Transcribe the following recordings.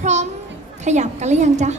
พร้อมขยับกันหรือยังจ๊ะ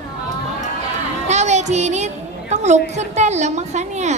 หน้าเวทีนี่ต้องลุกขึ้นเต้นแล้วมั้งคะเนี่ย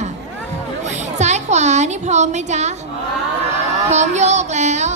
ซ้ายขวานี่พร้อมไหมจ๊ะ พร้อมโยกแล้ว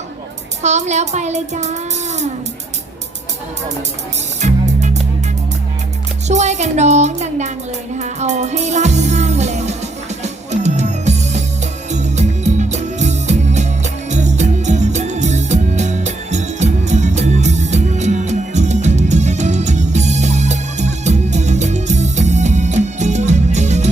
พร้อมแล้วไปเลยจ้า ช่วยกันร้องดัง ๆ เลยนะคะ เอาให้ล่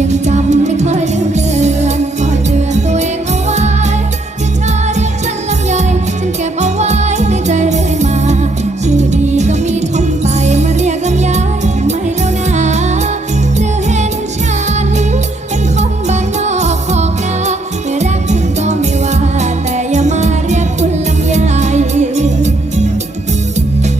ยังจำไม่ค่อยลืมเลย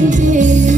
You.